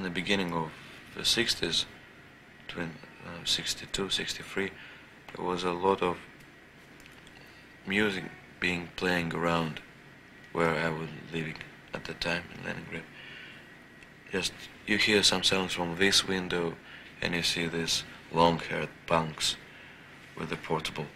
in the beginning of the 60s, between uh, 62, 63, there was a lot of music being playing around where I was living at the time in Leningrad. Just you hear some sounds from this window, and you see these long-haired punks with a portable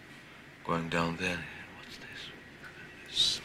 going down there. What's this?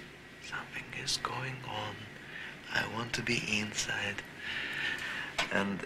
Something is going on. I want to be inside. And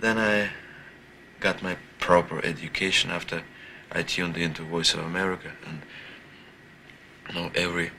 then I got my proper education after I tuned into Voice of America and you know every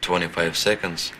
25 seconds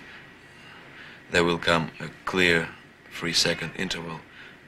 there will come a clear three second interval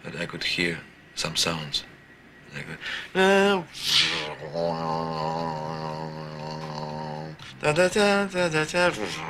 that I could hear some sounds like that.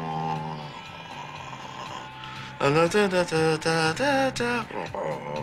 Da da da da da da. Da.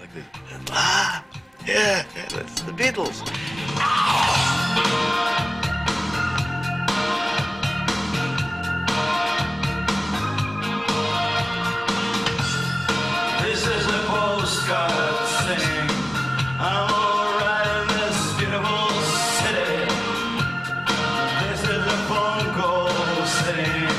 Like this. Ah, yeah, yeah, that's the Beatles.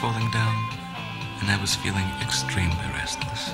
Falling down, and I was feeling extremely restless.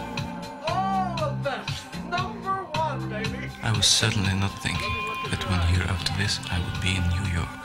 One, baby. I was certainly not thinking that one year after this, I would be in New York.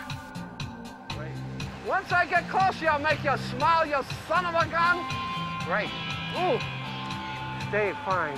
Once I get close you, I'll make you smile, you son of a gun. Great. Ooh. Stay fine.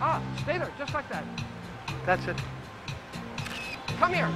Ah, stay there, just like that. That's it. Come here.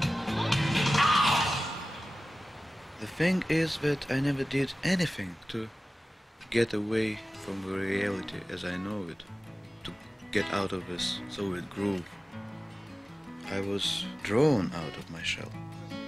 The thing is that I never did anything to get away from the reality as I know it, to get out of this Soviet groove. I was drawn out of my shell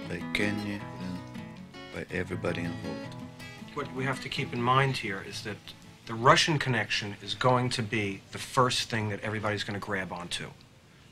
by Kenny and by everybody involved. What we have to keep in mind here is that the Russian connection is going to be the first thing that everybody's going to grab onto.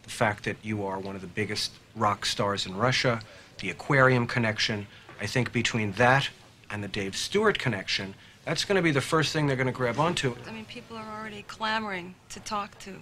The fact that you are one of the biggest rock stars in Russia, the aquarium connection. I think between that and the Dave Stewart connection, that's going to be the first thing they're going to grab onto. I mean, people are already clamoring to talk to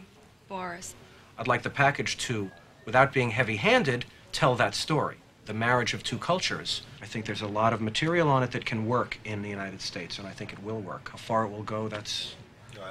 Boris. I'd like the package to, without being heavy handed, tell that story. The marriage of two cultures. I think there's a lot of material on it that can work in the United States, and I think it will work. How far it will go, that's.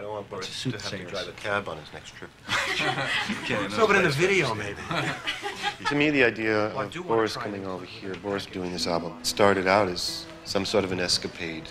No, I don't want Boris to have to drive a cab on his next trip. No, but in the video, maybe. to me, the idea Well, of Boris coming over here, Boris doing this album, started out as some sort of an escapade.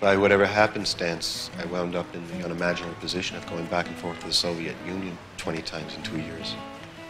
By whatever happenstance, I wound up in the unimaginable position of going back and forth to the Soviet Union 20 times in two years.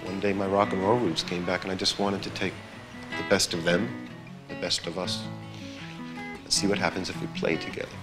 One day, my rock and roll roots came back, and I just wanted to take the best of them, the best of us, and see what happens if we play together.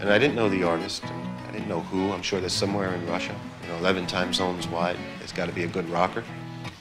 And I didn't know the artist, and I didn't know who. I'm sure there's somewhere in Russia, you know, 11 time zones wide. There's got to be a good rocker.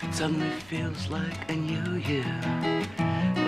It suddenly feels like a new year.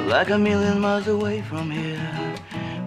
Like a million miles away from here.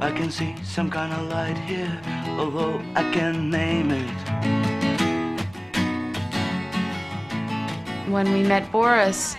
I can see some kind of light here, although I can't name it. When we met Boris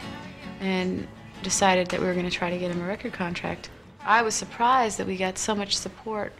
and decided that we were going to try to get him a record contract, I was surprised that we got so much support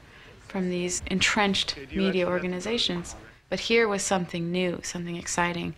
from these entrenched media organizations. But here was something new, something exciting,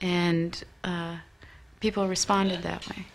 and uh, people responded that way.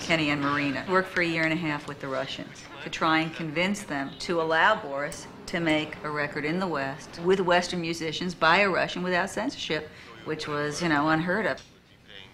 Kenny and Marina worked for a year and a half with the Russians to try and convince them to allow Boris to make a record in the West with Western musicians by a Russian without censorship, which was, you know, unheard of.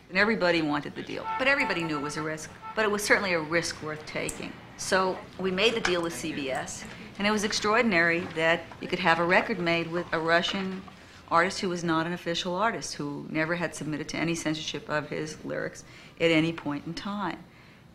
And everybody wanted the deal. But everybody knew it was a risk. But it was certainly a risk worth taking. So we made the deal with CBS, and it was extraordinary that you could have a record made with a Russian artist who was not an official artist, who never had submitted to any censorship of his lyrics at any point in time,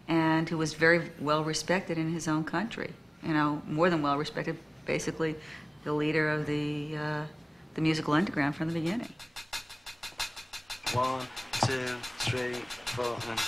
and who was very well respected in his own country. you know, more than well respected, basically the leader of the, uh, the musical underground from the beginning. One, two, three, four, and...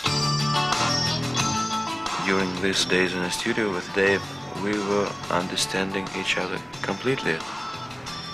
During these days in the studio with Dave, we were understanding each other completely.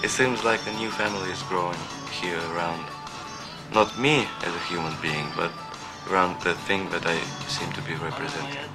It seems like a new family is growing here around. Not me as a human being, but around the thing that I seem to be representing.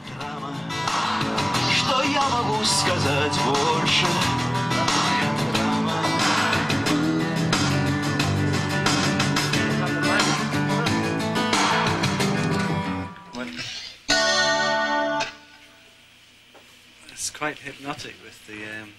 Quite hypnotic with the um,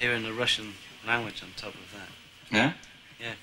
hearing the Russian language on top of that. Yeah? Yeah,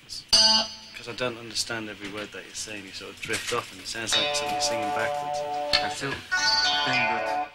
because I don't understand every word that you're saying. You sort of drift off, and it sounds like something singing backwards. I still think that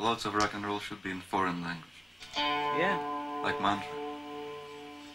lots of rock and roll should be in foreign language, Yeah, like mantra.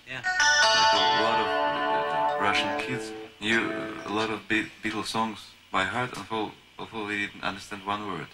yeah. Like a lot of uh, Russian kids knew a lot of Be- Beatles songs by heart, although, although they didn't understand one word.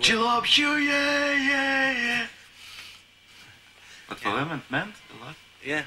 Jill you, yeah, yeah, yeah. But for yeah. him it meant a lot. Yeah.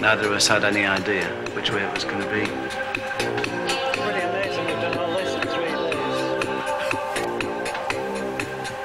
Neither of us had any idea which way it was going to be.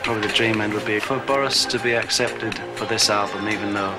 Probably the dream end would be for Boris to be accepted for this album, even though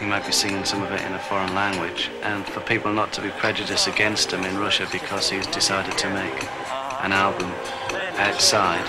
he might be singing some of it in a foreign language, and for people not to be prejudiced against him in Russia because he's decided to make an album outside.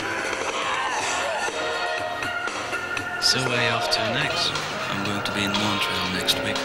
So way off to next. I'm going to be in Montreal next week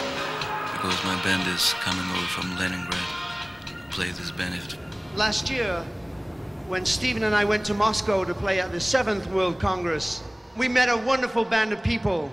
because my band is coming over from Leningrad to play this benefit. Last year, when Stephen and I went to Moscow to play at the Seventh World Congress, we met a wonderful band of people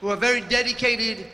who are very dedicated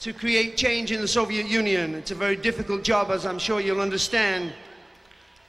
to create change in the Soviet Union. It's a very difficult job, as I'm sure you'll understand.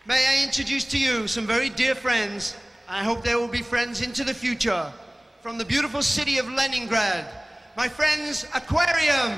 May I introduce to you some very dear friends. I hope they will be friends into the future. From the beautiful city of Leningrad, my friends, Aquarium.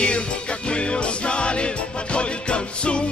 Мир, как мы его знали, подходит к концу.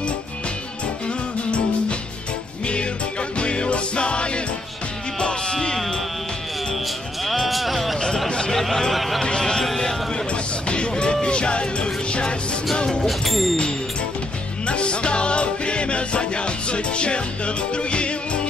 Мир, как мы его знали, и Бог с ним. Печальную часть науки. Настало время заняться чем-то другим.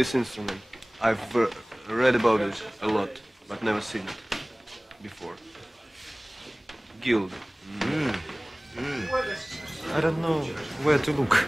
This instrument, I've uh, read about it a lot, but never seen it before. Guild. I don't know where to look.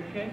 Okay.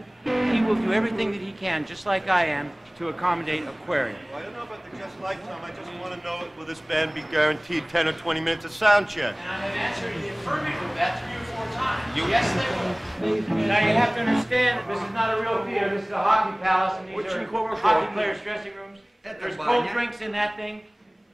He will do everything that he can, just like I am, to accommodate Aquarium. I don't know about the just like Tom. I just want to know will this band be guaranteed 10 or 20 minutes of sound check? And I have answered the affirmative that three or four times. yes, they will. Now you have to understand that this is not a real theater. This is a hockey palace, and these are hockey players' dressing rooms. There's cold drinks in that thing.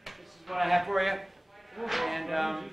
This is what I have for you. And um,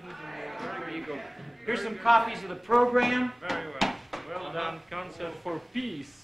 there you go. Here's some copies of the program. Very well. Well done. Concert for peace.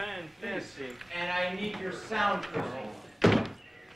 Fantastic. And I need your sound person.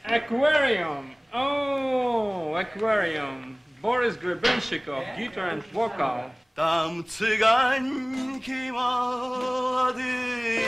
Aquarium. Oh, aquarium. Boris Grebenshikov, guitar and vocal. Там цыганки молодые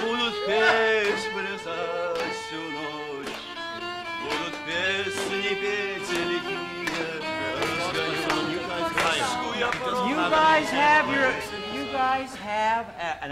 Будут петь, плясать всю ночь Будут песни петь лихие Разгоню тоску я по You guys have your, you guys have a- an,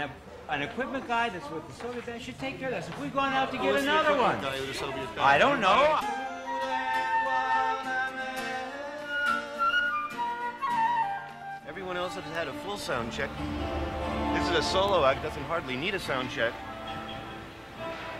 an equipment guy that's with the Soviet band. Should take care of this. If we've gone out to oh, get another one, I don't know. Everyone else has had a full sound check. This is a solo act, doesn't hardly need a sound check.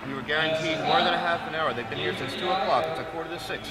We were guaranteed more than a half an hour. They've been here since 2 o'clock. It's a quarter to 6.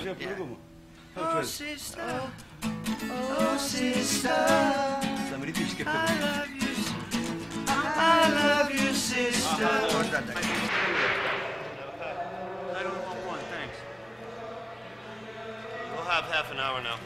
Oh, sister. Oh, sister. I love you. I I don't want one, thanks. We'll have half an hour now.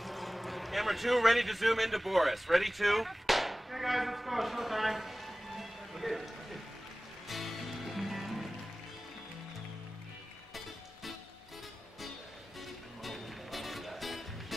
Camera two, ready to zoom into Boris. Ready to? Hey guys, let's go. Showtime. Okay.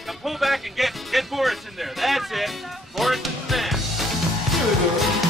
Now pull back and get get Boris in there. That's it. Boris is the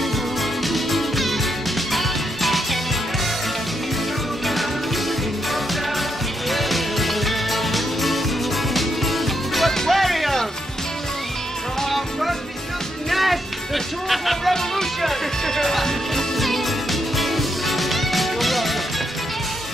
Revolution!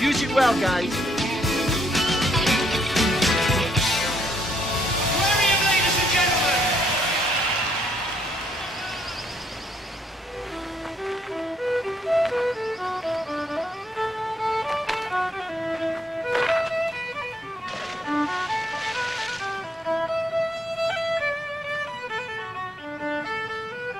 Use it well, guys.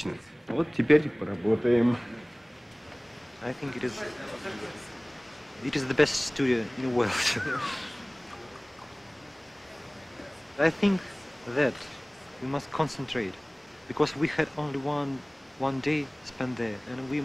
Отлично. Вот теперь поработаем. I think it is it is the best studio in the world. I think that we must concentrate because we had only one one day spent there and we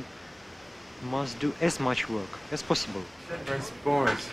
must do as much work as possible. Where's Boris?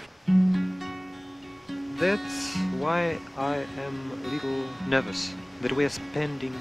That's why I am a little nervous that we are spending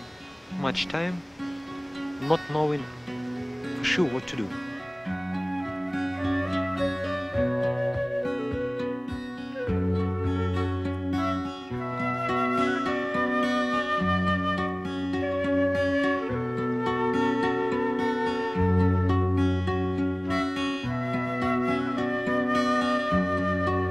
much time not knowing for sure what to do.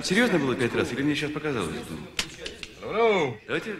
Там серьезно было пять раз или мне сейчас показалось? No. Давайте.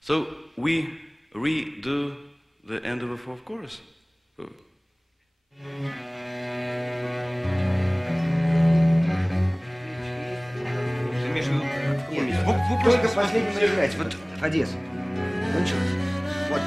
So we redo the end of the fourth chorus. Вы, вы просто последним играете. Вот Одесса. Кончилось? Вот.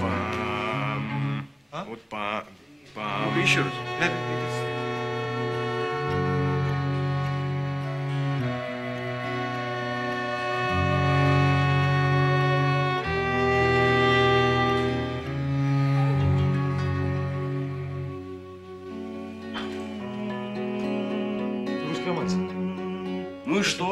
Пам. Вот па. Пам. Ну-ка еще раз.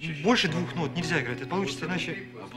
Что, больше двух нот нельзя играть, это получится иначе... А,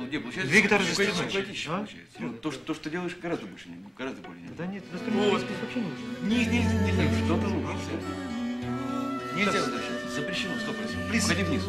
Две гитары за стеной. А? получается. Ну, то, что, то, что ты делаешь, гораздо больше, гораздо более. Да нет, инструмент Вот. вообще не нужен. Не, не, не, не, что-то нельзя. Нельзя возвращаться. Запрещено, сто процентов. Уходи вниз.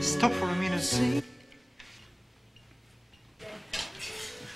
Stop for a minute.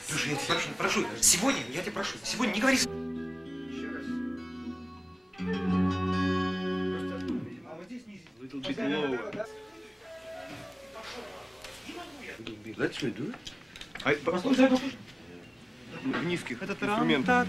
Слушай, я тебя прошу, прошу, сегодня, я тебя прошу, сегодня не говори с- Little bit lower. Let's redo it. А, послушай, послушай. в низких Это инструментах.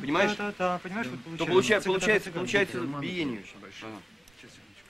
Понимаешь? Понимаешь, вот То получается. получается, получается, биение очень большое. Ага. Сейчас, секундочку.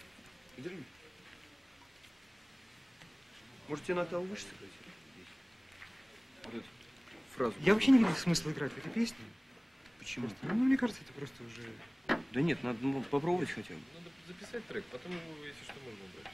Подержи. Может, тебе надо выше сыграть? Вот эту фразу. Я вообще не видел смысла играть в эту песню. Почему? Просто, ну, мне кажется, это просто уже... Да нет, надо ну, попробовать хотя бы. Надо записать трек, потом его, если что, можно убрать.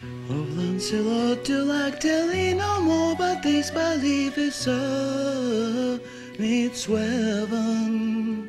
Of Lancelot to like telling no more, but this belief is so it's woven.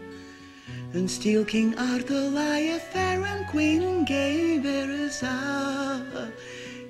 And still King Arthur lie fair and Queen Guinevere is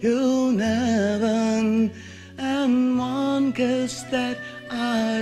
you never and one guess that a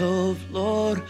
of lore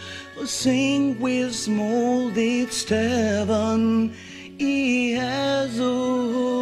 sing with molded steven I who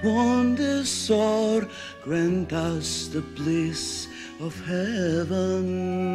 have won the sword grant us the bliss of heaven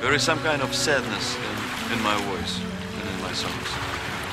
There is some kind of sadness in, in my voice and in my songs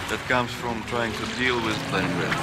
that comes from trying to deal with Leningrad.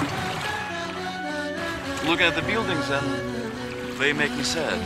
Looking at the buildings and they make me sad.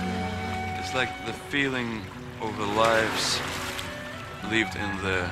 It's like the feeling of the lives lived in the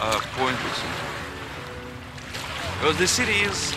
uh, are pointless. Because the city is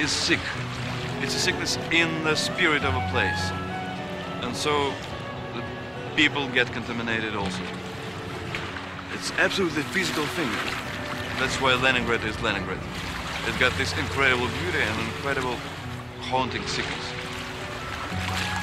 is sick. It's a sickness in the spirit of a place. And so the people get contaminated also. It's absolutely physical thing. That's why Leningrad is Leningrad. It got this incredible beauty and incredible haunting sickness.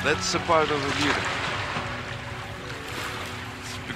That's a part of the beauty.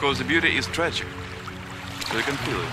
Because the beauty is tragic. So you can feel it.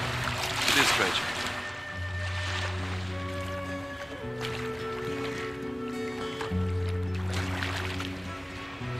It is tragic.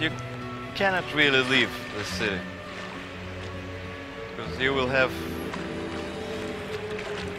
You cannot really leave the city. Because you will have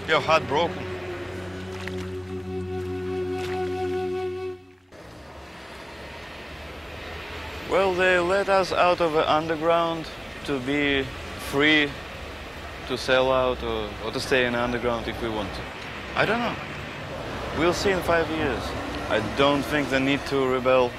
your heart broken. Well, they let us out of the underground to be free to sell out or, or to stay in the underground if we want to. I don't know. We'll see in five years. I don't think the need to rebel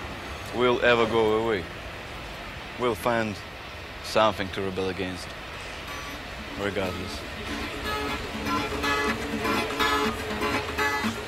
will ever go away. We'll find something to rebel against, regardless.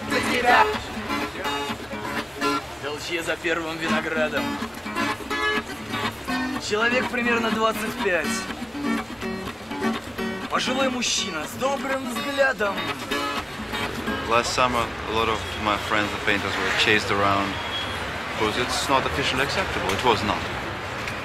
За тебя! Толчи за первым виноградом. Человек примерно 25. Пожилой мужчина с добрым взглядом. Last summer, a lot of my friends, the painters, were chased around because it's not officially acceptable. It was not.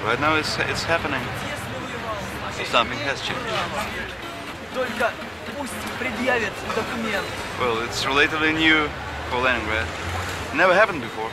Right now, it's it's happening. Something has changed. Только пусть предъявит документ. Well, it's relatively new for Leningrad. Never happened before.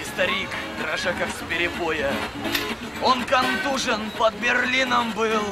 И старик, дрожа как с перепоя. Он контужен под Берлином был.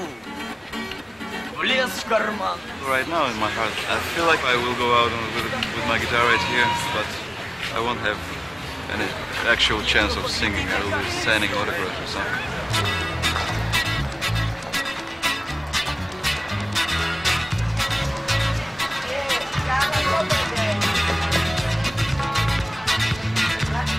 Влез в карман. Right now, in my heart, I feel like I will go out with, with my guitar right here, but I won't have any actual chance of singing. I will be signing autographs or something.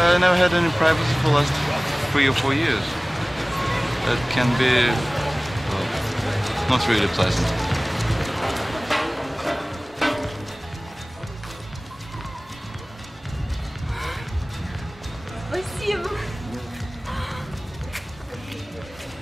I never had any privacy for the last three or four years. That can be well, not really pleasant.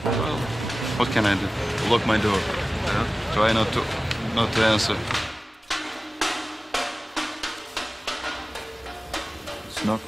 Well, what can I do? Lock my door. Yeah? Try not to not to answer.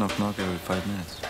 knock knock every five minutes.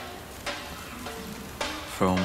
From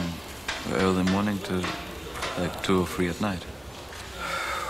early morning to like two or three at night.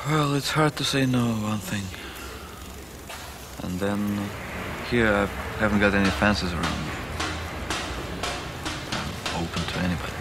Well, it's hard to say no, one thing. And then here I haven't got any fences around me. I'm open to anybody.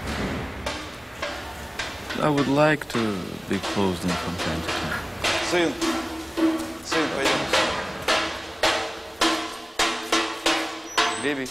I would like to be closed in from time to time. See you. baby.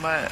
My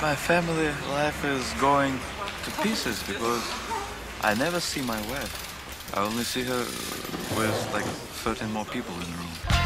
my family life is going to pieces because I never see my wife. I only see her with like 13 more people in the room.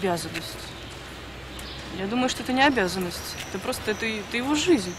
Обязанность. Я думаю, что это не обязанность. Это просто это, это его жизнь.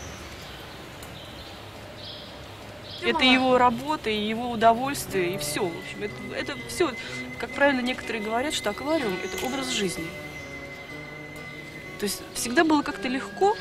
Это его работа, и его удовольствие, и все. В общем, это, это все, как правильно некоторые говорят, что аквариум – это образ жизни. То есть всегда было как-то легко,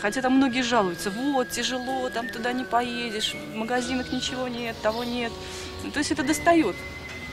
хотя там многие жалуются, вот, тяжело, там туда не поедешь, в магазинах ничего нет, того нет. Ну, То есть это достает.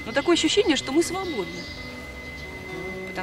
Но такое ощущение, что мы свободны.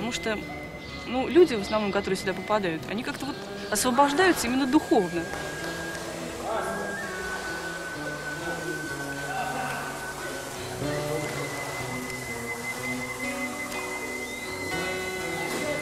Потому что ну, люди, в основном, которые сюда попадают, они как-то вот освобождаются именно духовно.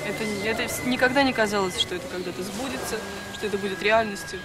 Это, это никогда не казалось, что это когда-то сбудется, что это будет реальностью.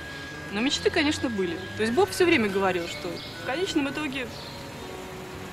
Но мечты, конечно, были. То есть Бог все время говорил, что в конечном итоге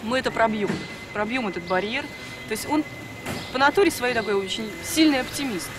мы это пробьем. Пробьем этот барьер. То есть он по натуре своей такой очень сильный оптимист.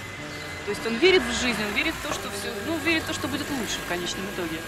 То есть он верит в жизнь, он верит в то, что все, ну, верит в то, что будет лучше в конечном итоге.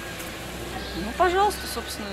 Ну, пожалуйста, собственно,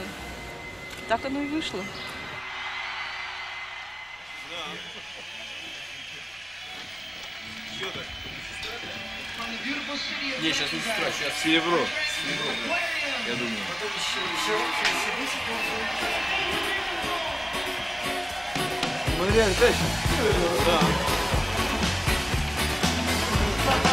так оно и вышло. Не, сейчас не сестра, сейчас серебро. Серебро. Я думаю. Murder fish.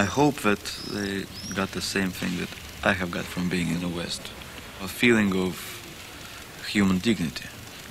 I hope that they got the same thing that I have got from being in the West a feeling of human dignity.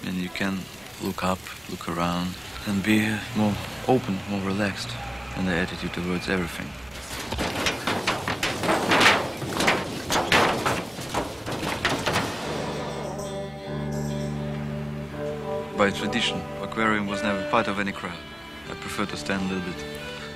And you can look up, look around, and be more open, more relaxed in the attitude towards everything. By tradition, aquarium was never part of any crowd. I prefer to stand a little bit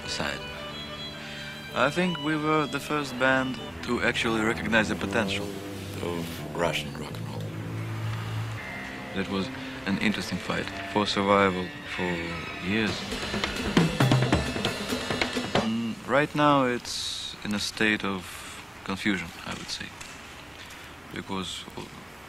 aside. I think we were the first band to actually recognize the potential of Russian rock and roll. That was an interesting fight for survival for years. Mm, Right now, it's in a state of confusion, I would say, because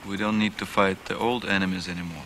we don't need to fight the old enemies anymore.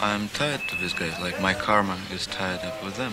I'm tied to these guys, like my karma is tied up with them.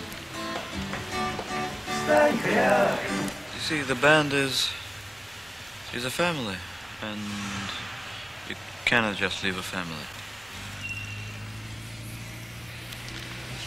You see, the band is is a family, and you cannot just leave a family.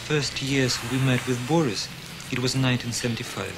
First years we met with Boris, it was 1975.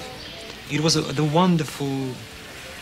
It was a, the wonderful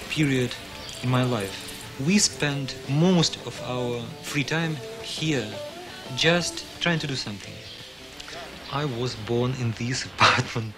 period in my life. We spent most of our free time here, just trying to do something. I was born in this apartment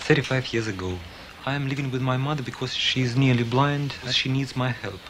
35 years ago. I am living with my mother because she is nearly blind and she needs my help.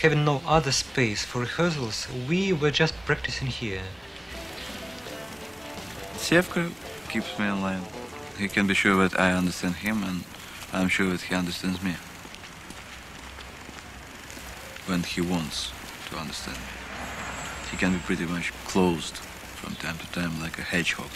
Having no other space for rehearsals, we were just practicing here. Sevka keeps me in line. He can be sure that I understand him, and I'm sure that he understands me. When he wants to understand me. He can be pretty much closed from time to time like a hedgehog.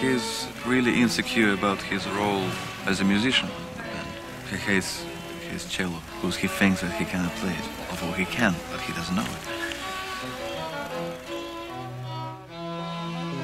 He's really insecure about his role as a musician in the band. He hates his cello because he thinks that he cannot play it, although he can, but he doesn't know it.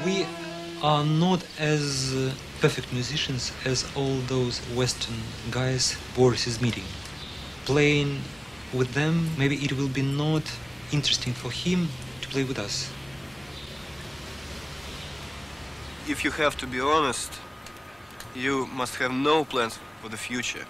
We are not as uh, perfect musicians as all those Western guys Boris is meeting. Playing with them, maybe it will be not interesting for him to play with us. If you have to be honest, you must have no plans for the future.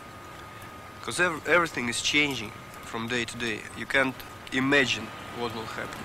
Because ev- everything is changing from day to day. You can't imagine what will happen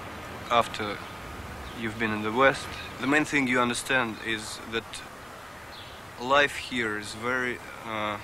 after you've been in the West. The main thing you understand is that life here is very uh,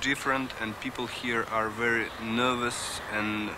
different, and people here are very nervous and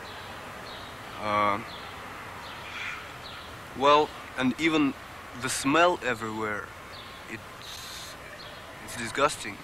uh, well, and even the smell everywhere. It's it's disgusting.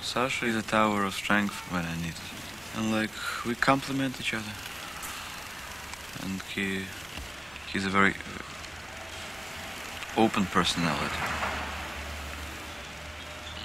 Sasha is a tower of strength when I need it. And like, we complement each other. And he, he's a very uh, open personality.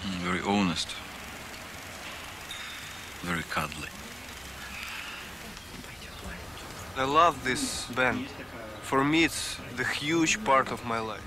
Mm, Very honest. Very cuddly. I love this band. For me, it's the huge part of my life.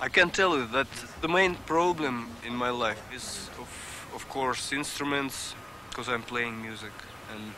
I can tell you that the main problem in my life is, of, of course, instruments, because I'm playing music, and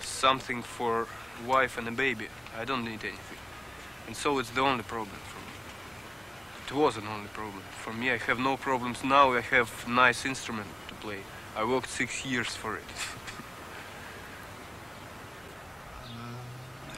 something for wife and a baby. I don't need anything. And so it's the only problem for me. It was an only problem. For me, I have no problems now. I have nice instrument to play. I worked six years for it.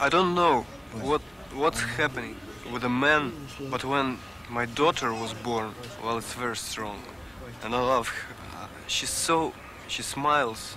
I don't know what what's happening with a man, but when my daughter was born, well, it's very strong, and I love her. She's so she smiles,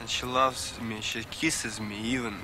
and she loves me. She kisses me even.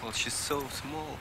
Well, she's so small.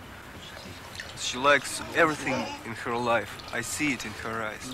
She likes everything in her life. I see it in her eyes.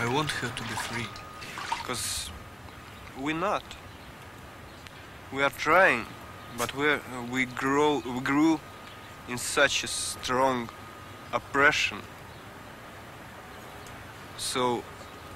I want her to be free, because we're not. We are trying, but we we grow we grew in such a strong oppression. So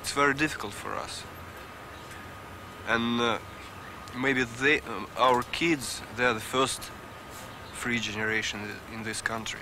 it's very difficult for us. And uh, maybe they, our kids, they are the first free generation in this country.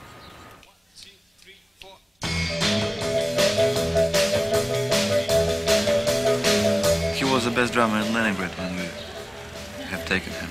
Was the best drummer in Leningrad when we have taken him,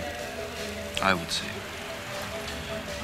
I would say.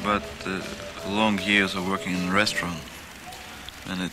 But uh, long years of working in a restaurant, and it,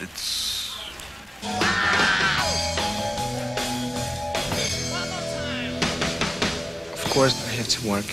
it's Of course, I have to work,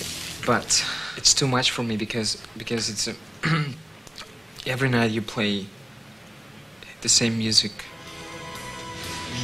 but it's too much for me because because it's every night you play the same music,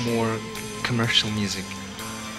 more commercial music.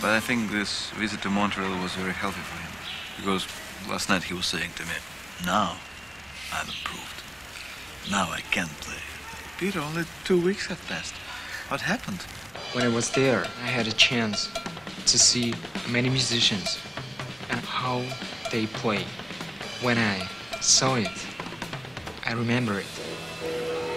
But I think this visit to Montreal was very healthy for him. Because last night he was saying to me, now I'm improved. Now I can play. Peter, only two weeks have passed. What happened? When I was there, I had a chance to see many musicians and how they play. When I saw it, I remember it.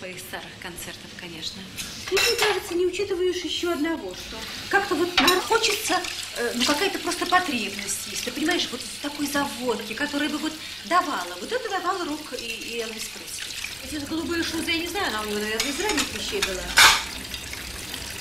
Своих старых концертов, конечно. Ты, мне кажется, не учитываешь еще одного, что как-то вот хочется, э, ну, какая-то просто потребность есть. Ты понимаешь, вот такой заводки, которая бы вот давала. Вот это давал рок и, и Элвис Пресли. Эти вот голубые шузы, я не знаю, она у него, наверное, из ранних вещей была.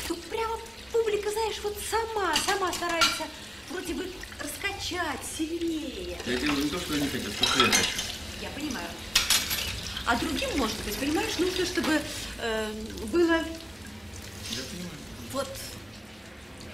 Тут прямо публика, знаешь, вот сама, сама старается вроде бы раскачать сильнее. Я делаю не то, что они хотят, то, что я хочу. Я понимаю. А другим, может быть, понимаешь, нужно, чтобы э, было Я понимаю. вот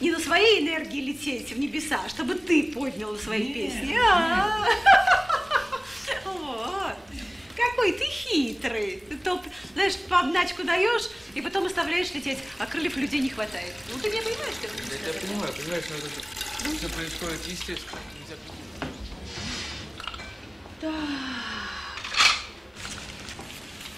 не на своей энергии лететь в небеса, а чтобы ты поднял свои песни. А. Вот. Какой ты хитрый. Ты то, знаешь, подначку даешь, и потом оставляешь лететь, а крыльев людей не хватает. Ну, ты меня понимаешь, как это Я понимаю, понимаешь, но это все происходит естественно. Нельзя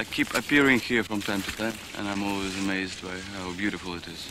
I keep appearing here from time to time, and I'm always amazed by how beautiful it is.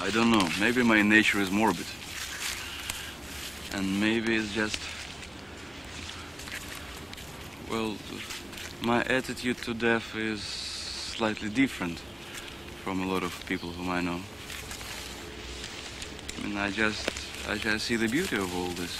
I don't know, maybe my nature is morbid. And maybe it's just. Well, my attitude to death is slightly different from a lot of people whom I know. I mean, I just, I just see the beauty of all this,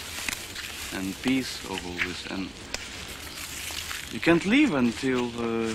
and peace of all this, and you can't leave until, uh,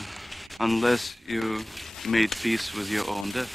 unless you made peace with your own death.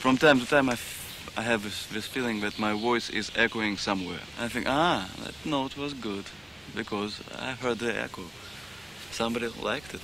From time to time, I, I have this, this feeling that my voice is echoing somewhere. I think, ah, that note was good, because I heard the echo. Somebody liked it.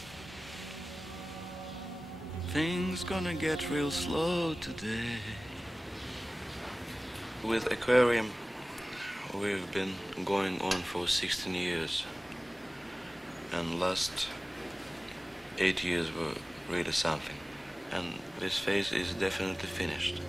Things gonna get real slow today. With aquarium, we've been going on for 16 years, and last eight years were really something. And this phase is definitely finished.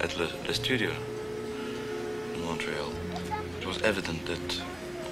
At the, the studio in Montreal, it was evident that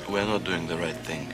we are not doing the right thing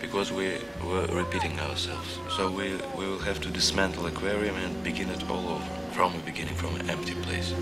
because we were repeating ourselves. So we, we will have to dismantle aquarium and begin it all over from the beginning, from an empty place.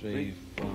Three, four.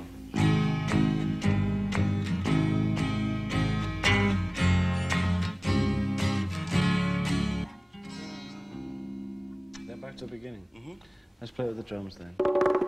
To the beginning. Mm-hmm. Let's play with the drums then.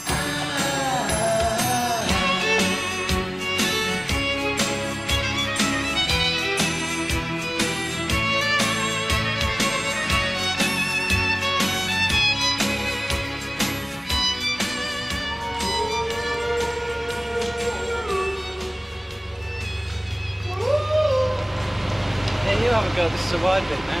Have a go. This is a wide bit now.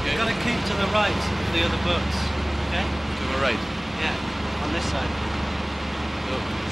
You've got to keep to the right of the other boats. Okay? To the right. Yeah, on this side.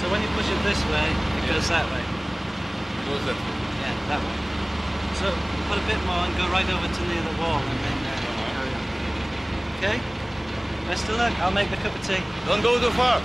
So when you push it this way, it goes that way. It Goes that way. Yeah, that way. So put a bit more and go right over to near the wall and then uh, carry on. Okay? Best of luck. I'll make the cup of tea. Don't go too far.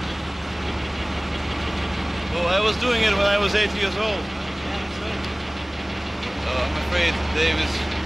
Oh, I was doing it when I was eight years old. Uh, I'm afraid Dave is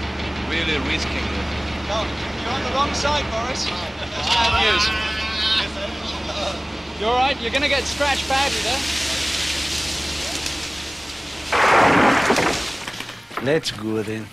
really risking it. No, you're on the wrong side, Boris. That's bad news. You all right? You're going to get scratched badly there. Let's go then.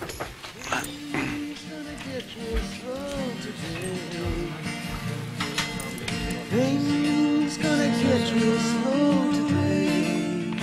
Things gonna get real slow today.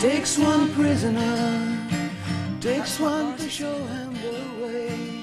Takes one prisoner, takes one to show him the way.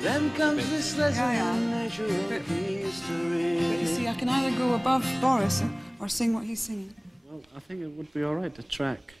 Then comes this lesson in natural history. But you see, I can either go above Boris or sing what he's singing. Well, I think it would be all right to track.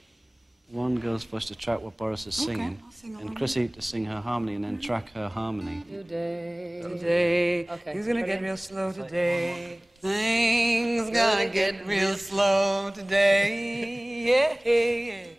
One girl's supposed to track what Boris is Okay, singing, I'll sing and along. Chrissy to sing her harmony, and then mm-hmm. track her harmony. Today, today, Okay, things gonna get real slow today. Things gonna get real slow today. Yeah, yeah.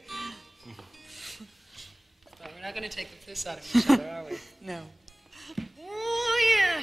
Not going to take the piss out of each other, are we? No. Oh, yeah.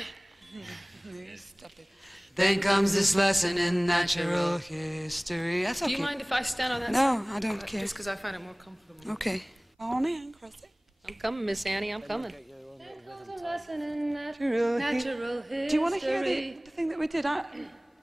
Stop it. Then comes this lesson in natural history. That's okay. Do you mind if I stand on that No, side? I don't Uh, care. Just because I find it more comfortable. Okay. On in, cross it. I'm coming, Miss Annie. I'm coming. There comes a lesson in Natural natural history. Do you want to hear the, the thing that we did? I,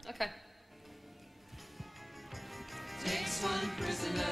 Okay. Takes one prisoner,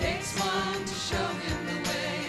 takes one to show him the way.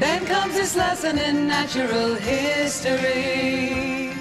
Then comes this lesson in natural history.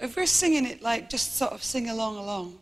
If we're singing it like just sort of sing along along,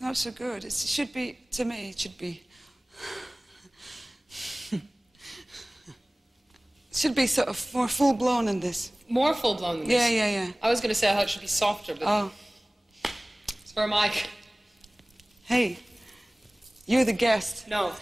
not so good. It's, it should be, to me, it should be. should be sort of more full blown than this. More full blown than this. Yeah, yeah, yeah. I was going to say I thought it should be softer, but Oh, it's for Mike. hey, you're the guest. No.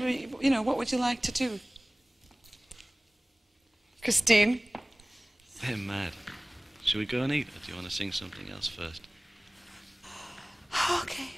you know, what would you like to do? Christine? They're mad. Should we go and eat, or do you want to sing something else first? Okay.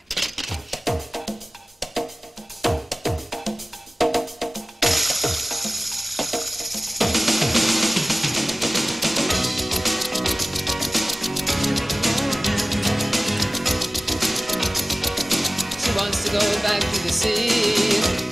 To go back to the sea.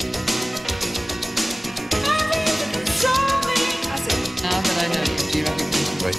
Now that I know you, do you recognize? Wait.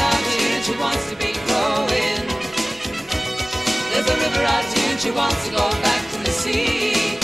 out here, she wants to be growing. There's a river out here, she wants to go back to the sea.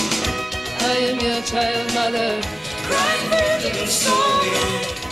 I am your child mother. Crying for your little soul.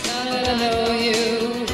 Now that I know you,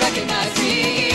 Recognize me.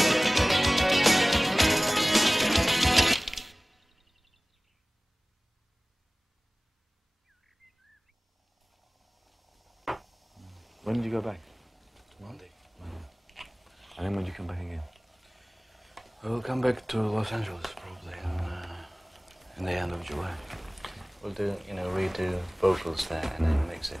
vocals there and then mix it.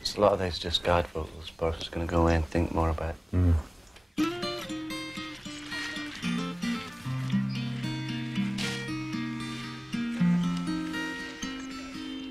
It's a lot of these just guide vocals. Boris is going to go away and think more about it.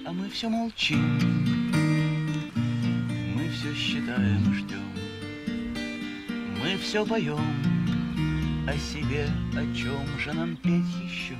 А мы все молчим, мы все считаем и ждем, мы все поем о себе, о чем же нам петь еще.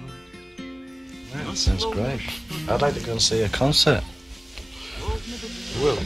That sounds great. I'd like to go and see a concert. Will,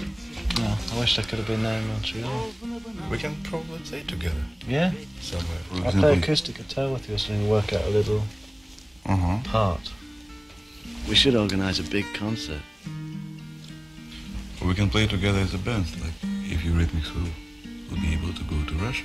Yeah, I wish I could have been there in Montreal. we can probably play together Yeah? somewhere. I'll play acoustic guitar with you so we can work out a little Uh-huh. part. We should organize a big concert. We can play together as a band, like if you Eurythmics will, will be able to go to Russia.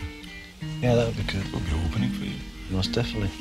Yeah, that would be good. We'll be opening for you. Most definitely.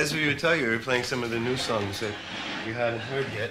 as we were telling you, we were playing some of the new songs that we hadn't heard yet.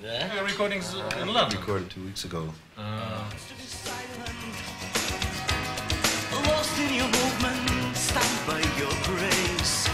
Yeah, recordings uh, in London. Recorded two weeks ago. Ah. Lost in your movement, stand by your grace.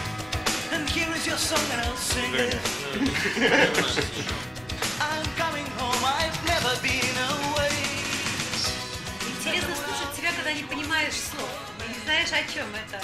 And here is your song, and I'll sing it. I'm coming home, I've never been away. Интересно слушать тебя, когда не понимаешь слов, не знаешь, о чем это.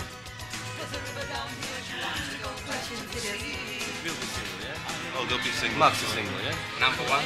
Очень интересно. Oh, they'll be singing. Max is singing, yeah? Number one.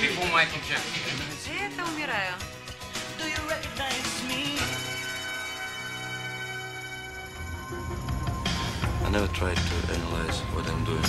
Before Michael Jackson. Это умираю. Do you recognize me? I never tried to analyze what I'm doing.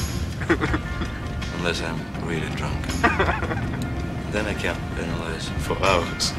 Unless I'm really drunk. then I can analyze for hours.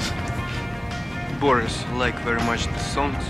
Boris like very much the songs,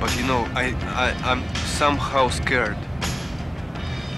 but you know, I, I I'm somehow scared.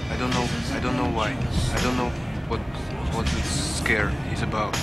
I don't know. I don't know why. I don't know what what this scare is about.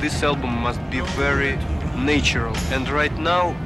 This album must be very natural, and right now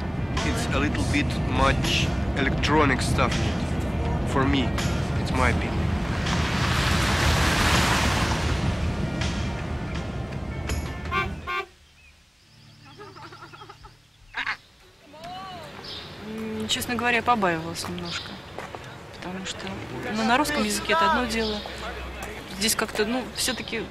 it's a little bit much electronic stuff. For me, it's my opinion. Честно говоря, побаивалась немножко. Потому что ну, на русском языке это одно дело. Здесь как-то, ну, все-таки,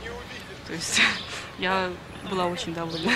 то есть я была очень довольна.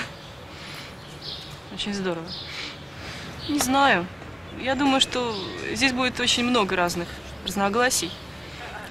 Очень здорово. Не знаю. Я думаю, что здесь будет очень много разных разногласий.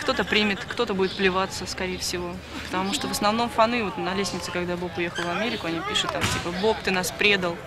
Кто-то примет, кто-то будет плеваться, скорее всего. Потому что в основном фаны вот на лестнице, когда Боб уехал в Америку, они пишут там, типа, Боб, ты нас предал.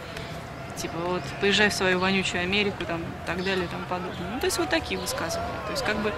Типа, вот, поезжай в свою вонючую Америку, там, и так далее, и тому подобное. Ну, то есть вот такие высказывания. То есть, как бы,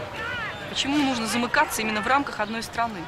почему нужно замыкаться именно в рамках одной страны?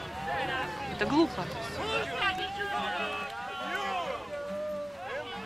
Это глупо.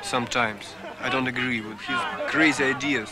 Sometimes I don't agree with his crazy ideas,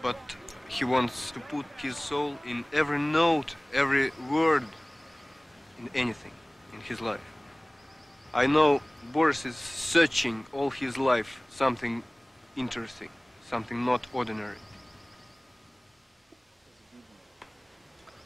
but he wants to put his soul in every note, every word, in anything in his life. I know Boris is searching all his life something interesting, something not ordinary.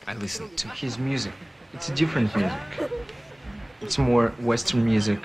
I listen to his music. It's a different music. It's more Western music.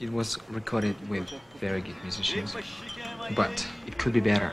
It was recorded with very good musicians, but it could be better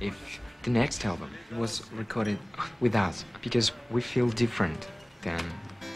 if the next album was recorded with us because we feel different than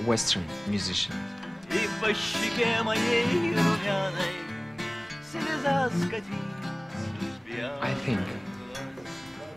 Western musicians. И по щеке моей румяной слеза скатилась пьяной. I think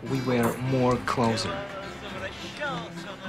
we were more closer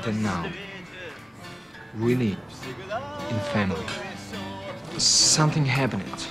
than now. Really, in family. Something happened.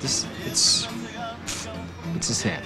This, it's, it's sad.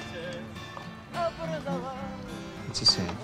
It's sad.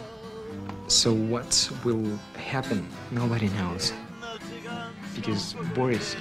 So what will happen? Nobody knows. Because Boris,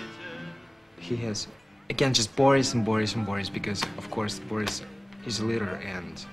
he has, again, just Boris and Boris and Boris. Because of course Boris is a leader and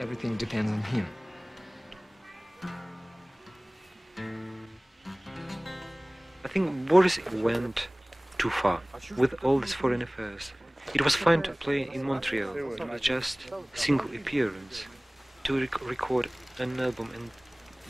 everything depends on him. I think Boris went too far with all these foreign affairs. It was fine to play in Montreal, just single appearance. To rec- record an album and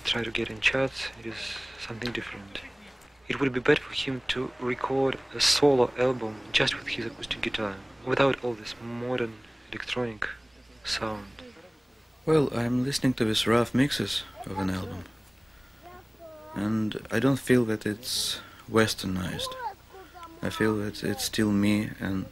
try to get in charts, it is something different. It would be better for him to record a solo album just with his acoustic guitar, without all this modern electronic sound. Well, I'm listening to these rough mixes of an album, and I don't feel that it's westernized. I feel that it's still me, and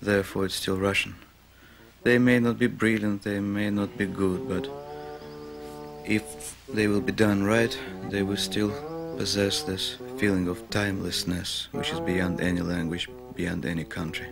therefore it's still Russian. They may not be brilliant, they may not be good, but if they will be done right, they will still possess this feeling of timelessness, which is beyond any language, beyond any country.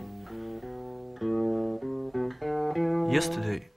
Yesterday,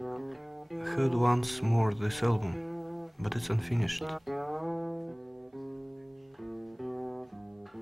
I heard once more this album, but it's unfinished.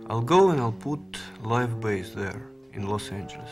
I'll go and I'll put live bass there in Los Angeles.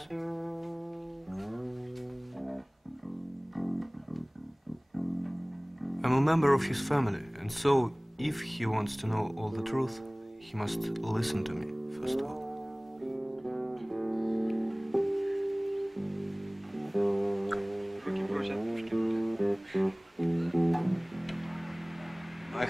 I'm a member of his family, and so if he wants to know all the truth, he must listen to me, first of all.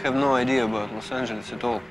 Have no idea about Los Angeles at all.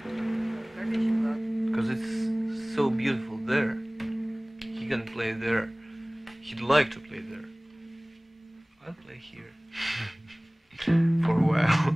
Because it's so beautiful there. He can play there. He'd like to play there. I'll play here. for a while.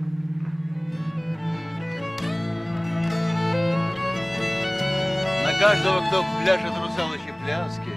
На каждого, кто пляшет русалочьи пляски,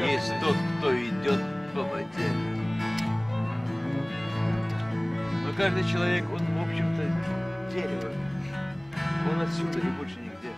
есть тот, кто идет по воде. Но каждый человек, он, отсюда и больше нигде.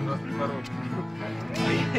А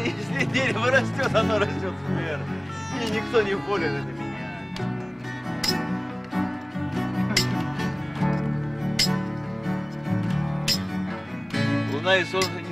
Если дерево растет, оно растет вверх. И никто не болен, это меня. Луна и солнце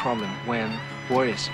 problem when Boris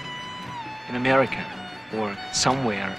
in America or somewhere,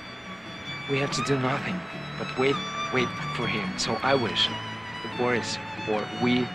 we have to do nothing but wait, wait for him. So I wish that Boris or we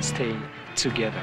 stay together.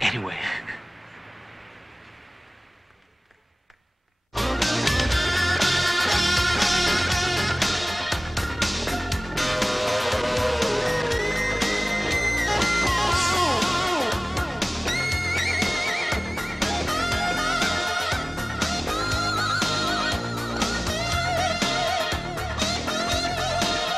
Anyway.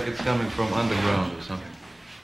like it's coming from underground or something.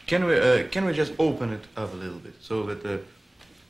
Can we uh, can we just open it up a little bit so that the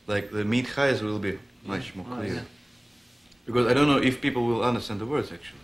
like the mid highs will be much more Oh, clear? yeah. Because I don't know if people will understand the words actually.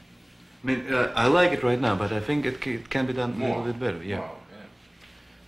I mean, uh, I like it right now, but I think it, ca- it can be done a little bit better. Yeah.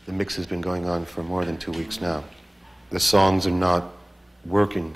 The mix has been going on for more than two weeks now. The songs are not working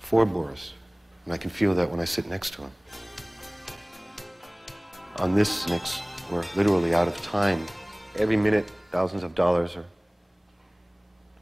for Boris, and I can feel that when I sit next to him. On this mix, we're literally out of time. Every minute, thousands of dollars are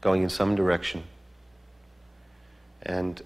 going in some direction. And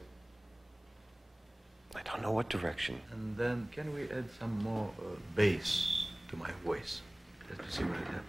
I don't know what direction. And then can we add some more uh, bass to my voice, just to see what happens?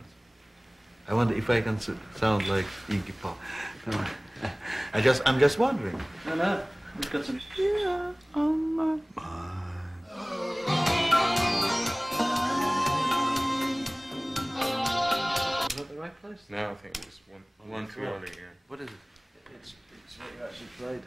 I wonder if I can s- sound like Iggy Pop. No. I just, I'm just wondering. No, no. We've got some. Yeah, on my Is place? No, I think it was one, oh, one too early, yeah. What is it? It's, it's what you actually played.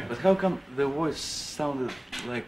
but how come the voice sounded like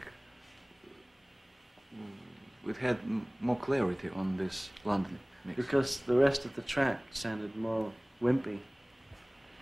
it had m- more clarity on this London mix? Because the rest of the track sounded more wimpy.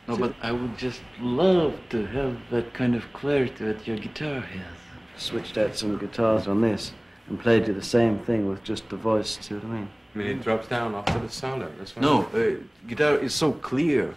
No, but I would just love to have that kind of clarity that your guitar has. Switched out some guitars on this and played you the same thing with just the voice, see what I mean? I mean, it drops down after the solo. That's why. No, uh, guitar is so clear.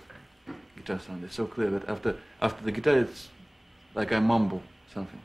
Guitar sound is so clear that after after the guitar, it's like I mumble something.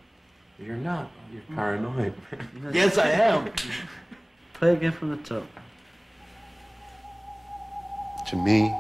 You're not. You're paranoid. Yes, I am. Play again from the top. To me,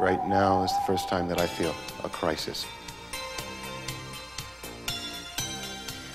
right now is the first time that I feel a crisis.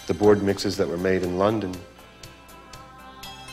The board mixes that were made in London,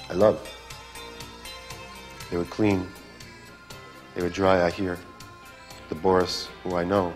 I love. They were clean. They were dry, I hear. The Boris, who I know.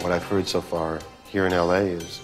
What I've heard so far here in LA is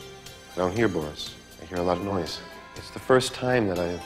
I don't hear Boris. I hear a lot of noise. It's the first time that I've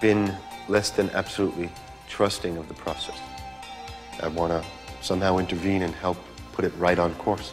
been less than absolutely trusting of the process. I want to somehow intervene and help put it right on course.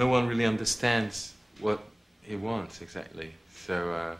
No one really understands what he wants exactly. So, uh,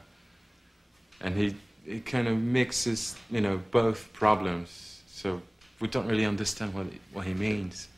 and he it kind of mixes, you know, both problems. So we don't really understand what what he means.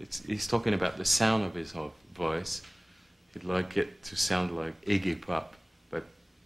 It's, he's talking about the sound of his voice. He'd like it to sound like Iggy Pop, but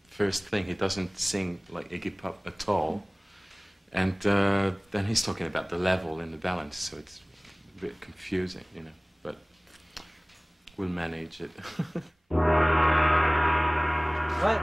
first thing, he doesn't sing like Iggy Pop at all. And uh, then he's talking about the level and the balance, so it's a bit confusing, you know. But we'll manage it. What?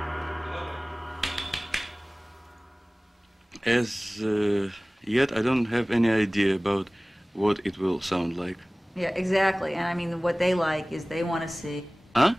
As uh, yet, I don't have any idea about what it will sound like. Yeah, exactly. And I mean, what they like is they want to see. Huh?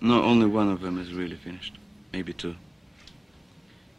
No, only one of them is really finished. Maybe two.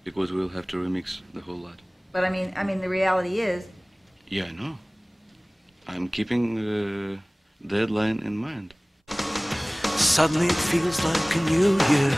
Because we'll have to remix the whole lot. But I mean, I mean, the reality is, Yeah, I know. I'm keeping the deadline in mind. Suddenly it feels like a new year,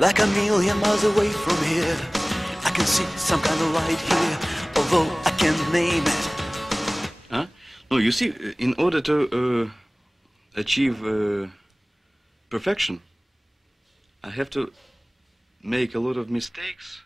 like a million miles away from here. I can see some kind of light here, although I can't name it. Huh? No, you see, uh, in order to uh, achieve uh, perfection, I have to make a lot of mistakes,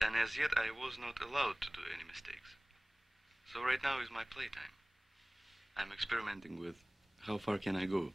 and as yet I was not allowed to do any mistakes. So right now is my playtime. I'm experimenting with how far can I go.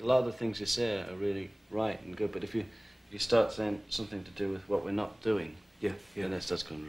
A lot of the things you say are really right and good, but if you if you start saying something to do with what we're not doing, Yeah, then it starts going.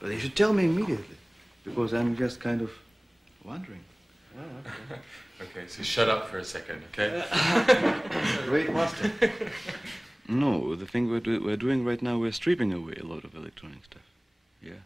But you should tell me immediately, because I'm just kind of wondering. okay, so shut up for a second, okay? Great master. No, the thing we're, do- we're doing right now, we're stripping away a lot of electronic stuff. Yeah.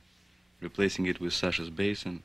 Replacing it with Sasha's bass and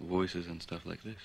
voices and stuff like this.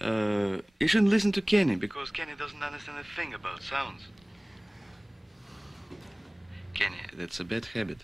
Uh, you shouldn't listen to Kenny because Kenny doesn't understand a thing about sounds. Kenny, that's a bad habit.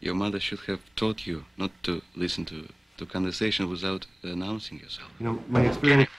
Your mother should have taught you not to listen to, to conversation without announcing yourself. You know, my experience.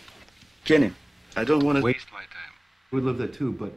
Kenny, I don't want to Waste my time. We'd love that too, but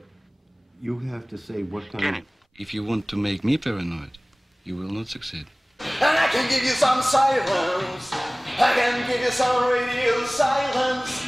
you have to say what kind Kenny, if you want to make me paranoid, you will not succeed. And I can give you some silence. I can give you some radio silence.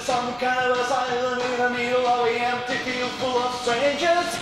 Some kind of a silence in the middle of an empty field full of strangers.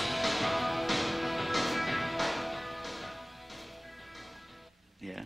Yeah.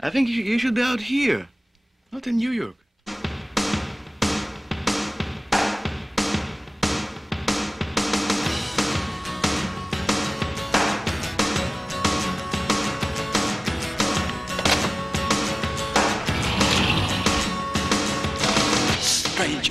I think you, you should be out here, not in New York.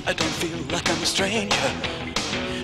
I don't feel like I'm a stranger.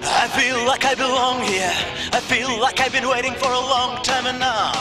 I feel like I belong here. I feel like I've been waiting for a long time and now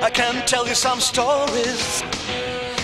I can tell you some stories.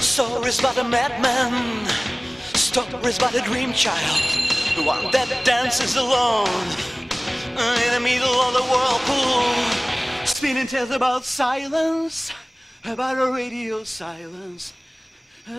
Stories about a madman. Stories about a dream child. The one that dances alone in the middle of the whirlpool. Spinning tales about silence, about a radio silence.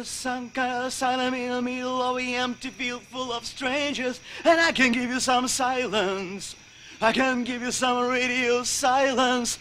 Some kind of silence in the middle of the empty field full of strangers, and I can give you some silence. I can give you some radio silence.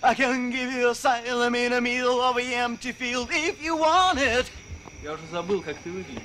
I can give you a silence in the middle of the empty field if you want it. Я уже забыл, как ты выглядишь.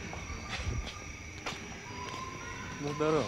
Ну, здорово.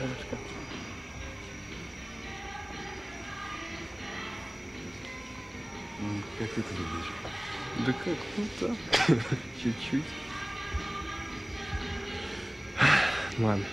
Рядышком. Как ты это любишь? Да как, ну так, чуть-чуть. Ладно.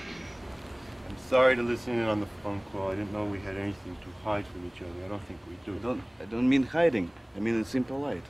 I'm sorry to listen in on the phone call. I didn't know we had anything to hide from each other. I don't think we do. Don't, I don't mean hiding. I mean it's impolite.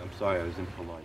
I'm sorry, I was impolite.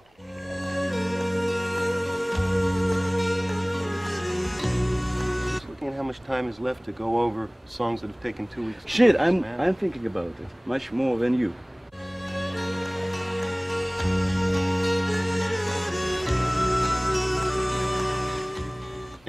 Just looking at how much time is left to go over songs that have taken two weeks. to Shit, finish, I'm man. I'm thinking about it much more than you.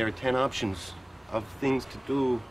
There are ten options of things to do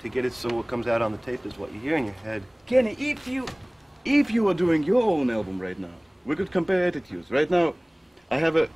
to get it so what comes out on the tape is what you hear in your head. Kenny, if you if you are doing your own album right now, we could compare attitudes. Right now, I have a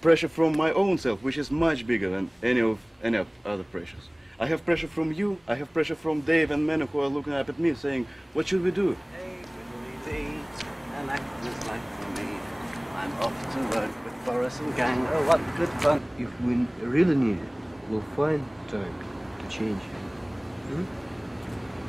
pressure from my own self, which is much bigger than any of any of other pressures. I have pressure from you. I have pressure from Dave and Manu who are looking up at me, saying, "What should we do?" I like this life for me. I'm off to work with Boris and gang. Oh, what good fun. If we really need it, we'll find time to change. Hmm?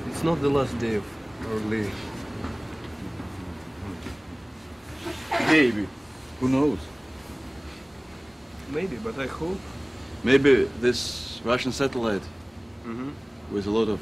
It's not the last day of our living. Maybe. Who knows? Maybe, but I hope. Maybe this Russian satellite Mm-hmm. with a lot of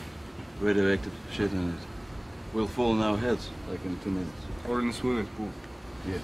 radioactive shit in it will fall on our heads like in two minutes. Or in the swimming pool. Yeah.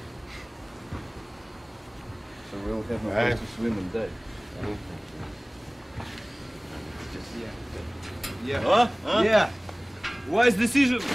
So we'll have no Aye. place to swim and die. Yeah. Huh? Huh? Yeah. Wise decision.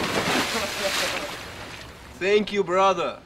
Thank you, brother.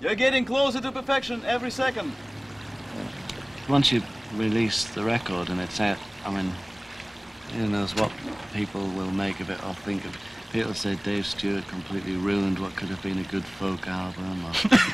You're getting closer to perfection every second. Once you release the record and it's out, I mean, who knows what people will make of it or think of it. People say Dave Stewart completely ruined what could have been a good folk album. Or...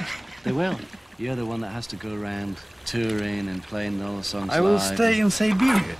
they will. You're the one that has to go around touring and playing all the songs I will live. stay in Siberia.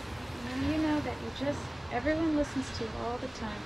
And you know that you just, everyone listens to you all the time.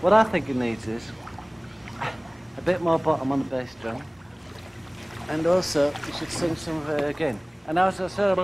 What I think it needs is a bit more bottom on the bass drum. And also, you should sing some of it again. And also, I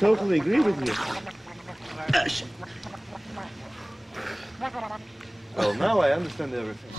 totally agree with you. Well, now I understand everything.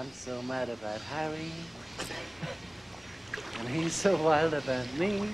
I'm so mad about Harry. And he's so wild about me.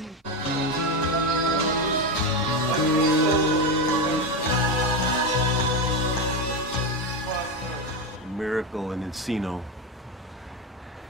Miracle in Encino.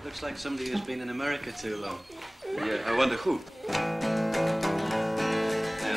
Looks like somebody who's been in America too long. Yeah, I wonder who. And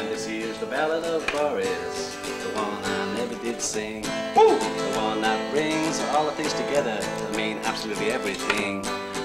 this here's the ballad of Boris, the one Did sing. The one that brings all the things together, I mean absolutely everything.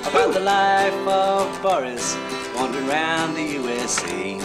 About the life of Boris, wandering around the USA.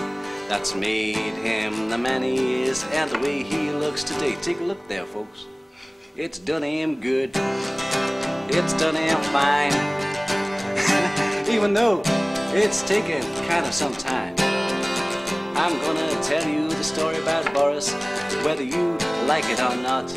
That's made him the man he is and the way he looks today. Take a look there, folks. It's done him good. It's done him fine. Even though it's taken kind of some time. I'm gonna tell you the story about Boris, whether you like it or not.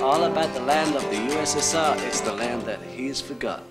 All about the land of the USSR, it's the land that he's forgot.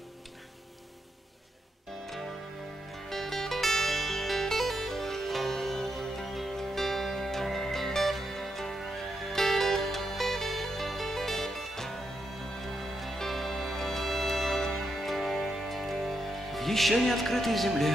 в еще не открытой земле,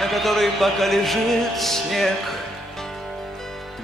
на которой пока лежит снег,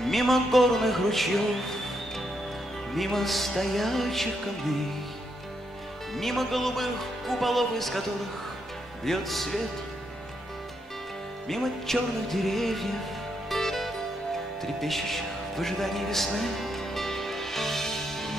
мимо горных ручьев, мимо стоячих камней, мимо голубых куполов, из которых бьет свет, мимо черных деревьев, трепещущих в ожидании весны,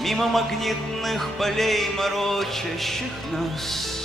мимо магнитных полей, морочащих нас.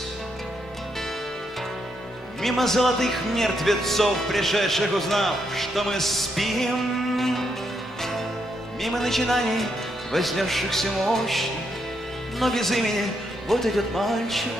Мимо золотых мертвецов, пришедших, узнав, что мы спим. Мимо начинаний, вознесшихся мощи, но без имени вот идет мальчик.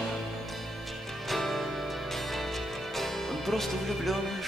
Он просто влюбленный,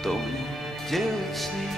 что мне делать с ним?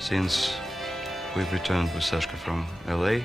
Since we've returned with Sashka from LA,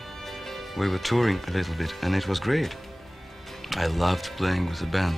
we were touring a little bit, and it was great. I loved playing with the band.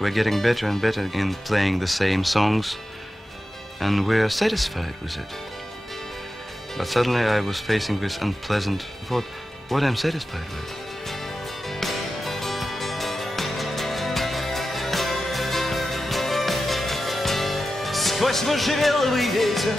We're getting better and better in playing the same songs, and we're satisfied with it. But suddenly I was facing this unpleasant thought what I'm satisfied with. Сквозь можжевеловый ветер,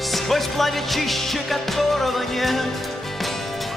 сквозь пламя чище которого нет,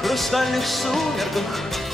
в хрустальных сумерках,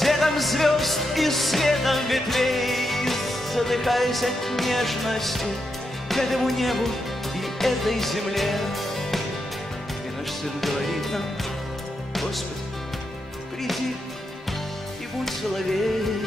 светом звезд и светом ветвей, задыхаясь от нежности к этому небу и этой земле. И наш сын говорит нам, Господи, приди и будь соловей.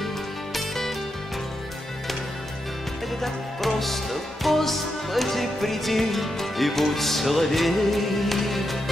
Это так просто, Господи, приди и будь соловей.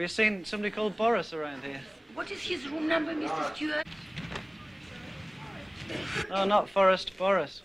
Have you seen somebody called Boris around here? What is his room number, Mr. Stewart? No, not Forrest, Boris.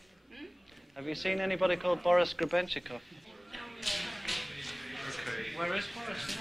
Have you seen anybody called Boris Grebenshchikov? Where is Boris?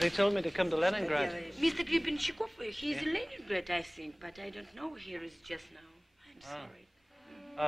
They told me to come to Leningrad. Mr. Grebenshchikov, he is in Leningrad, I think, but I don't know where he is just now. I'm Ah. sorry.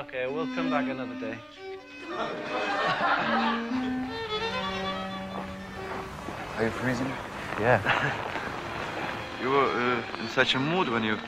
Okay, we'll come back another day. Are you freezing? Yeah. You were uh, in such a mood when you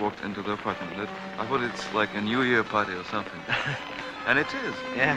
walked into the apartment that I thought it's like a New Year party or something. and it is. Yeah.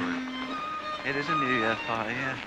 It is a New Year party, yeah.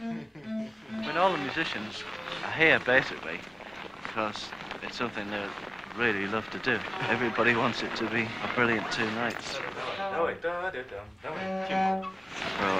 I mean, all the musicians are here basically because it's something they really love to do. Everybody wants it to be a brilliant two nights. Well,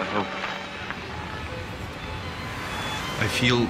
I hope. I feel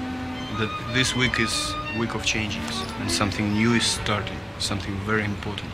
that this week is week of changes and something new is starting, something very important.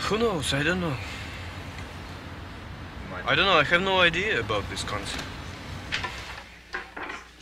Who knows? I don't know. I don't know, I have no idea about this concept.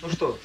Ну что?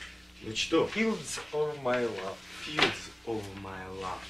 Ну что? Fields of my love. Fields of my love.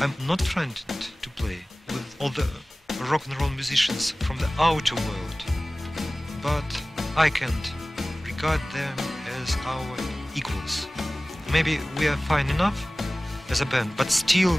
I'm not frightened to play with all the rock and roll musicians from the outer world but I can't regard them as our equals. Maybe we are fine enough as a band, but still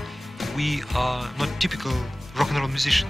we are not typical rock and roll musician.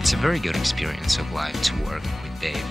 It's a very good experience of life to work with Dave.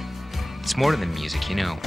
It's more than music, you know.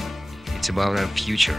It's about our future.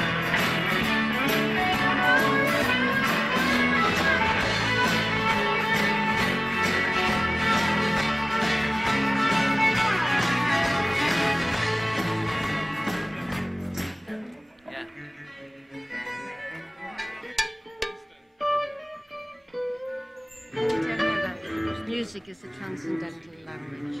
transcendental language.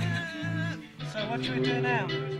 Uh, so what should we do now?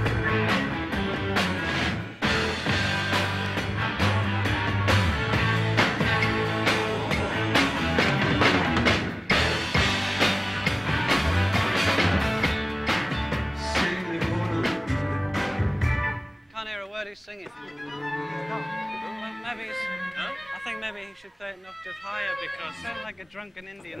Think maybe he should play it an octave higher because sounds like a drunken Indian.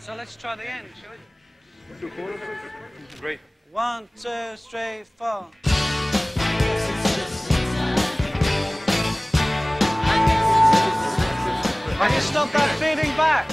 So let's try the end, shall we? Great. One, two, three, four. Can you stop that feeding back?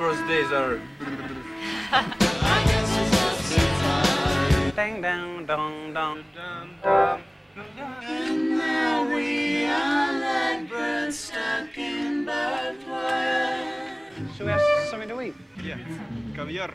First days are. dang dang dong dong. And now we are like birds stuck in barbed wire. Should we have something to eat? Yeah, caviar.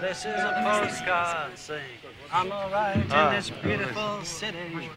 This is a postcard saying I'm alright Ah. in this beautiful city.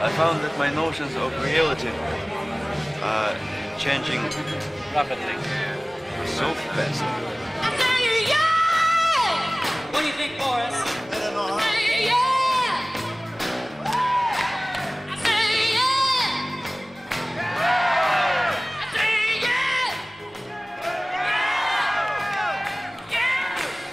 I found that my notions of reality are changing rapidly, so fast. What do you think, Boris?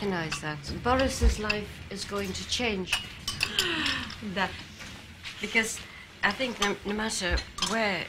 Recognize that? Boris's life is going to change. Да. Because I think no, no matter where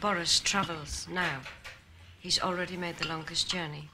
Boris travels now, he's already made the longest journey.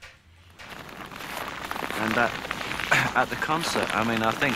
And at, at the concert, I mean, I think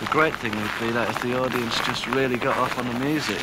the great thing would be that if the audience just really got off on the music.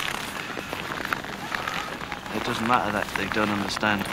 It doesn't matter that they don't understand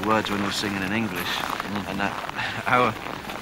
the words when we're singing in English, mm. and that our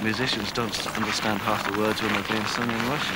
musicians don't s- understand half the words when they're being sung in Russian.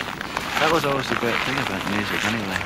That was always the great thing about music, anyway.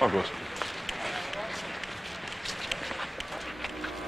О, Господи.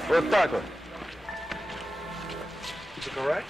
Вот так вот. Is it alright?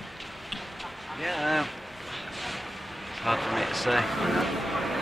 Yeah, um, it's hard for me to say.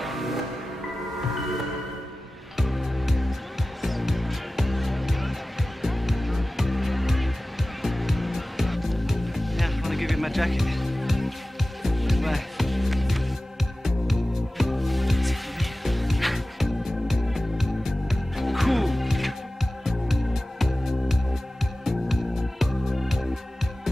My jacket.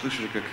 Слышали, как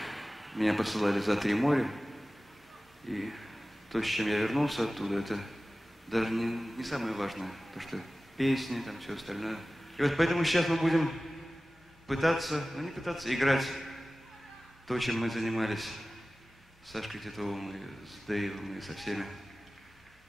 меня посылали за три моря. И то, с чем я вернулся оттуда, это даже не, не самое важное. То, что песни, там все остальное. И вот поэтому сейчас мы будем пытаться, ну не пытаться, играть то, чем мы занимались с Сашкой Титовым и с Дэйвом и со всеми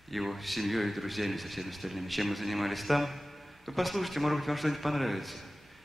его семьей, друзьями, со всеми остальными. Чем мы занимались там. Вы послушайте, может быть, вам что-нибудь понравится.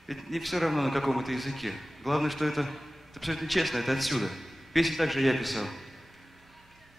Ведь не все равно, на каком это языке. Главное, что это, это абсолютно честно, это отсюда. Песни также я писал.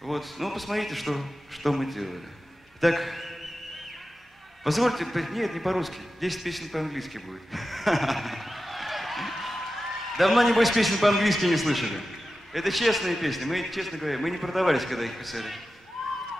Вот, ну посмотрите, что, что мы делали. Так, позвольте, по- нет, не по-русски, 10 песен по-английски будет. Давно, небось, песен по-английски не слышали. Это честные песни, мы, честно говоря, мы не продавались, когда их писали.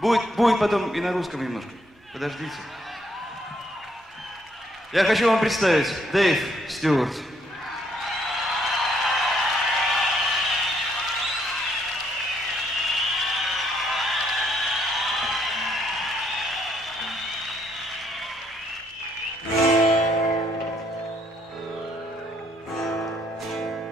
Будет, будет потом и на русском немножко. Подождите. Я хочу вам представить Дэйв Стюарт.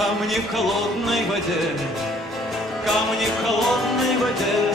Камни в холодной воде, камни в холодной воде,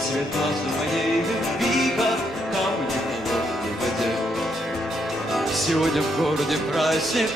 Цвет носа моей любви, как камни в холодной воде. Сегодня в городе праздник,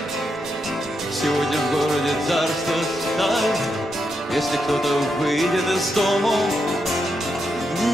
сегодня в городе царство сталь, Если кто-то выйдет из дому,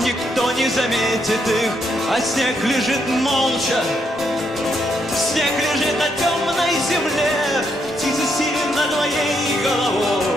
никто не заметит их, а снег лежит молча. 笑顔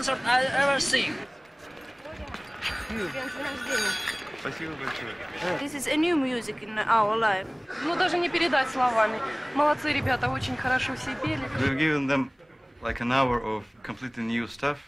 concert I ever seen. Спасибо большое. This is a new music in our life. Ну, даже не передать словами. Молодцы ребята, очень хорошо все пели. We've given them like an hour of completely new stuff.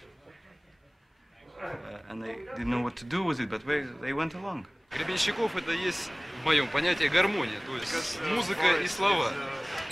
Uh, and they didn't know what to do with it, but they went along. Гребенщиков это есть в моем понятии гармония, то есть музыка и слова.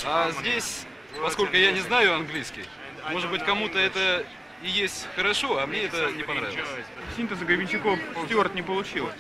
А здесь, поскольку я не знаю английский, может быть кому-то это и есть хорошо, а мне это не понравилось. Синтеза Гребенщиков Стюарт не получил.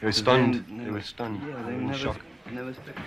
They were stunned. They were stunned. Yeah, they in never, shock. never expected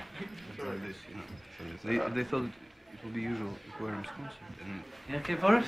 it like this, you know. They, they thought it would be usual aquarium concert. And You okay, Boris?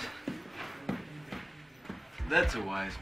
That's a wise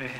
man.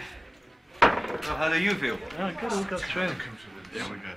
So how do you feel? Oh, good, we got through. Yeah, we got.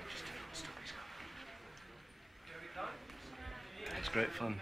It's great fun.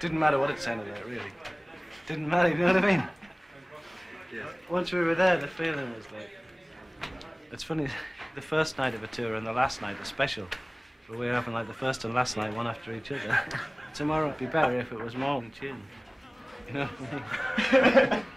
Didn't matter what it sounded like, really. Didn't matter, you know what I mean? Yeah. Once we were there, the feeling was like. It's funny, the first night of a tour and the last night are special. But we're having like the first and last night one after each other. Tomorrow would be better if it was more in tune. You know what I mean?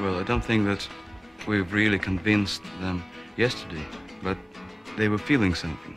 Well, I don't think that we've really convinced them yesterday, but they were feeling something.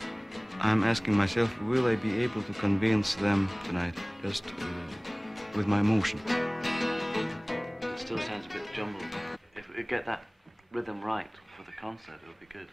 I'm asking myself, will I be able to convince them tonight, just uh, with my emotion? It still sounds a bit jumbled. If we get that rhythm right for the concert, it would be good.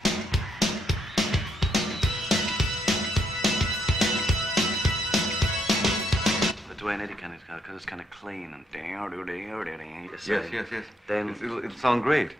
The Duane Eddy kind of, because it's kind of clean and Yes, yes, yes. Then It'll, it'll sound great.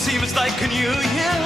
Seems like a new year,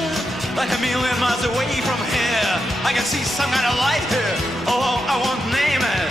like a million miles away from here. I can see some kind of light here. Oh, I won't name it,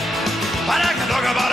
but I can talk about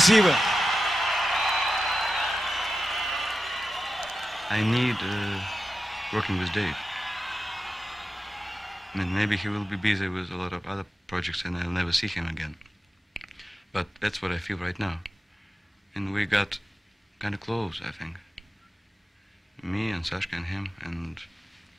Спасибо. I need uh, working with Dave. I mean, maybe he will be busy with a lot of other projects and I'll never see him again. But that's what I feel right now. And we got kind of close, I think. Me and Sashka and him and,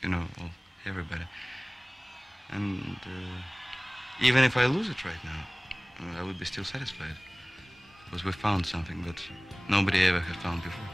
you know, all, everybody. And uh, even if I lose it right now, uh, I would be still satisfied. Because we found something that nobody ever had found before.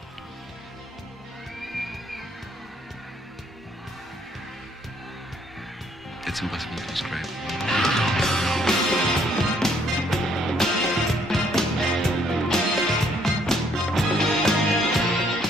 It's impossible to describe.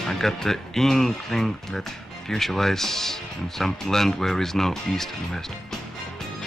I got the inkling that future lies in some land where is no east and west.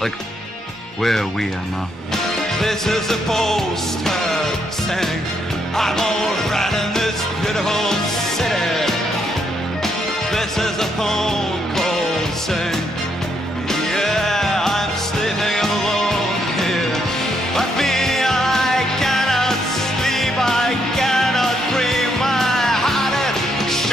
Like where we are now. This is a postcard saying I'm alright in this beautiful city. This is a phone call saying,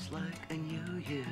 feels like a new year.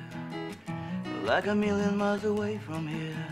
Like a million miles away from here.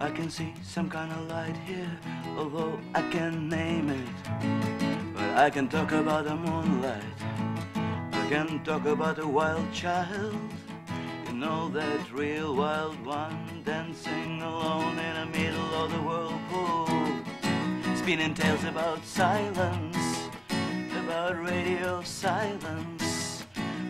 I can see some kind of light here, although I can't name it. But I can talk about the moonlight. I can talk about a wild child. You know that real wild one dancing alone in the middle of the whirlpool. Spinning tales about silence, about radio silence,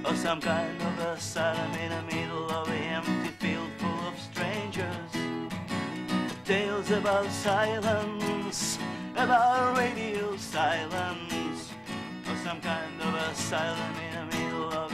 or some kind of asylum in the middle of an empty field full of strangers. Tales about silence, about radio silence, or some kind of asylum in the middle of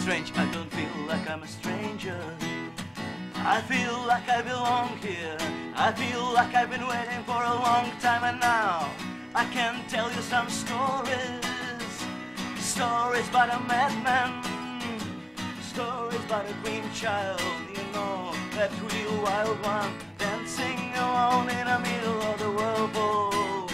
Strange, I don't feel like I'm a stranger. I feel like I belong here. I feel like I've been waiting for a long time and now I can tell you some stories. Stories about a madman. Stories about a green child, you know, that real wild one dancing alone in the middle of the whirlpool.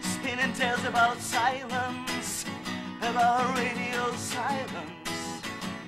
Spinning tales about silence, about radio silence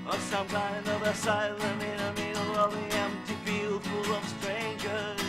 or some kind of asylum in the middle of the empty field full of strangers.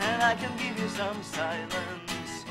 And I can give you some silence,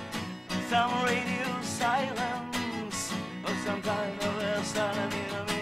some radio silence, or some kind of asylum in the middle.